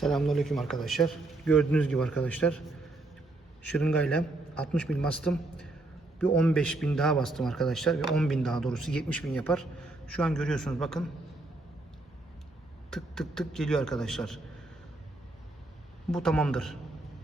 Selamünaleyküm arkadaşlar. Gördüğünüz gibi arkadaşlar şırıngayla 60 bin bastım. Bir 15 bin daha bastım arkadaşlar. Bir 10 bin daha doğrusu 70 bin yapar. Şu an görüyorsunuz bakın. Tık tık tık geliyor arkadaşlar. Bu tamamdır.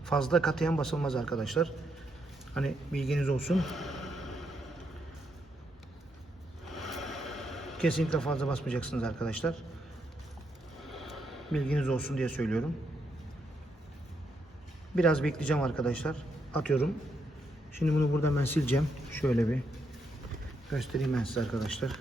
Fazla katayan basılmaz arkadaşlar. Hani bilginiz olsun. Kesinlikle fazla basmayacaksınız arkadaşlar. Bilginiz olsun diye söylüyorum. Biraz bekleyeceğim arkadaşlar. Atıyorum. Şimdi bunu burada ben sileceğim. Şöyle bir göstereyim ben size arkadaşlar.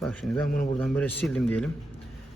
Bak şimdi ben bunu buradan böyle sildim diyelim.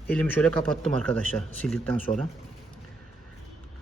Elimi şöyle kapattım arkadaşlar sildikten sonra.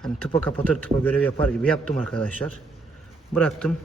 Hani tıpa kapatır tıpa görev yapar gibi yaptım arkadaşlar. Bıraktım.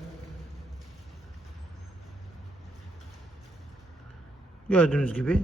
Gördüğünüz gibi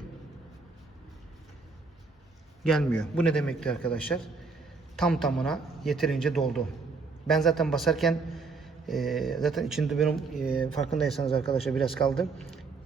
gelmiyor. Bu ne demekti arkadaşlar? Tam tamına yeterince doldu. Ben zaten basarken e, zaten içinde benim e, farkındaysanız arkadaşlar biraz kaldı.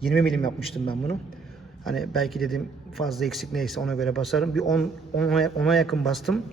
20 milim yapmıştım ben bunu. Hani belki dedim fazla eksik neyse ona göre basarım. Bir 10 10'a 10'a yakın bastım.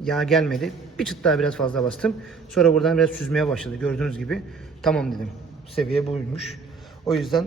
Yağ gelmedi. Bir çıt daha biraz fazla bastım. Sonra buradan biraz süzmeye başladı. Gördüğünüz gibi tamam dedim. Seviye buymuş. O yüzden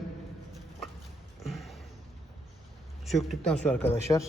söktükten sonra arkadaşlar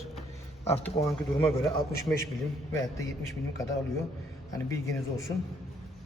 artık o anki duruma göre 65 milim veyahut da 70 milim kadar alıyor. Hani bilginiz olsun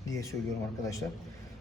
diye söylüyorum arkadaşlar.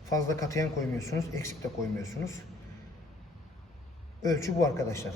Fazla katayan koymuyorsunuz, eksik de koymuyorsunuz. Ölçü bu arkadaşlar.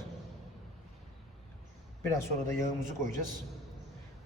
Biraz sonra da yağımızı koyacağız.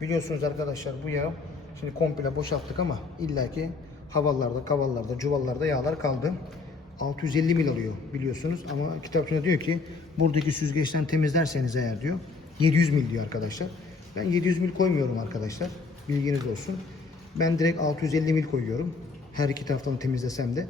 Biliyorsunuz arkadaşlar bu yağ şimdi komple boşalttık ama illaki havalarda, kavallarda, çuvallarda yağlar kaldı. 650 mil alıyor biliyorsunuz ama kitapçıda diyor ki buradaki süzgeçten temizlerseniz eğer diyor 700 mil diyor arkadaşlar. Ben 700 mil koymuyorum arkadaşlar. Bilginiz olsun. Ben direkt 650 mil koyuyorum. Her iki taraftan temizlesem de.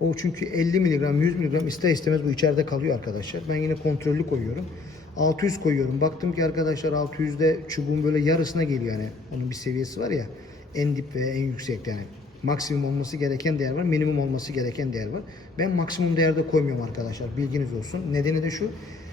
O çünkü 50 miligram 100 miligram ister istemez bu içeride kalıyor arkadaşlar. Ben yine kontrollü koyuyorum. 600 koyuyorum. Baktım ki arkadaşlar 600'de çubuğun böyle yarısına geliyor yani. Onun bir seviyesi var ya. En dip ve en yüksek yani. Maksimum olması gereken değer var. Minimum olması gereken değer var. Ben maksimum değerde koymuyorum arkadaşlar. Bilginiz olsun. Nedeni de şu.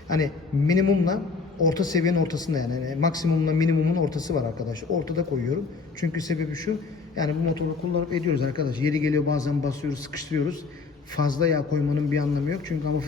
Hani minimumla orta seviyenin ortasında yani. yani maksimumla minimumun ortası var arkadaşlar. Ortada koyuyorum. Çünkü sebebi şu. Yani bu motoru kullanıp ediyoruz arkadaşlar. Yeri geliyor bazen basıyoruz, sıkıştırıyoruz. Fazla yağ koymanın bir anlamı yok. Çünkü ama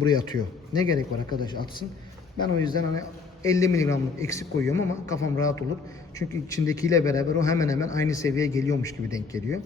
buraya atıyor. Ne gerek var arkadaş atsın. Ben o yüzden hani 50 miligramlık eksik koyuyorum ama kafam rahat olur. Çünkü içindekiyle beraber o hemen hemen aynı seviyeye geliyormuş gibi denk geliyor.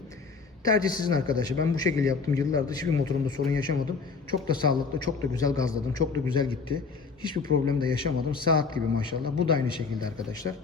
Tercih sizin arkadaşlar. Ben bu şekilde yaptım yıllardır. Hiçbir motorumda sorun yaşamadım. Çok da sağlıklı, çok da güzel gazladım. Çok da güzel gitti. Hiçbir problem de yaşamadım. Saat gibi maşallah. Bu da aynı şekilde arkadaşlar.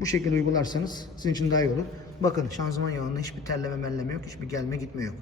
Bu şekilde uygularsanız sizin için daha iyi olur. Bakın şanzıman yağında hiçbir terleme melleme yok. Hiçbir gelme gitme yok.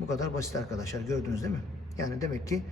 Bu kadar basit arkadaşlar. Gördünüz değil mi? Yani demek ki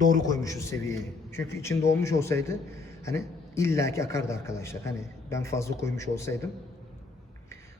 doğru koymuşuz seviyeyi. Çünkü içinde olmuş olsaydı hani illaki akardı arkadaşlar. Hani ben fazla koymuş olsaydım.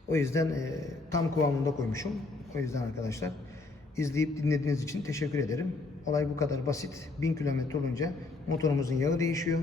O yüzden e, tam kıvamında koymuşum. O yüzden arkadaşlar izleyip dinlediğiniz için teşekkür ederim. Olay bu kadar basit. 1000 kilometre olunca motorumuzun yağı değişiyor.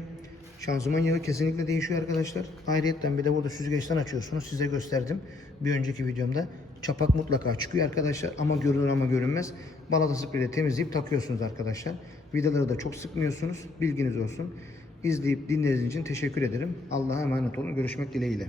Şanzıman yağı kesinlikle değişiyor arkadaşlar. Ayrıyetten bir de burada süzgeçten açıyorsunuz. Size gösterdim bir önceki videomda. Çapak mutlaka çıkıyor arkadaşlar ama görünür ama görünmez. Balata spreyle temizleyip takıyorsunuz arkadaşlar. Vidaları da çok sıkmıyorsunuz. Bilginiz olsun. İzleyip dinlediğiniz için teşekkür ederim. Allah'a emanet olun. Görüşmek dileğiyle.